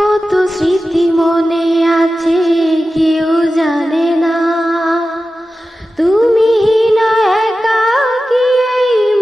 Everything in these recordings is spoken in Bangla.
কত স্মৃতি মনে আছে, কেউ জানে না। তুমি না একা কি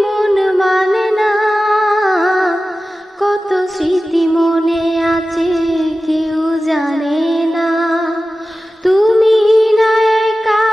মন মানে না? কত স্মৃতি মনে আছে, কেউ জানে না। তুমি না একা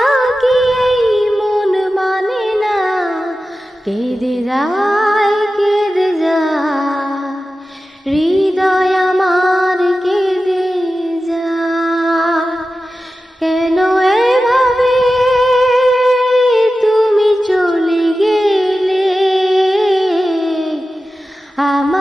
কি এই মন মানে না? কেদে রায়, কেদে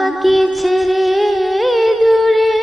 তোমাকে ছেড়ে দূরে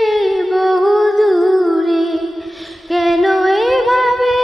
বহু দূরে। কেন এভাবে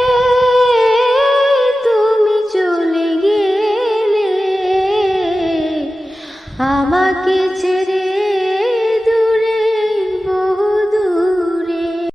তুমি চলে গেলে? আমাকে ছেড়ে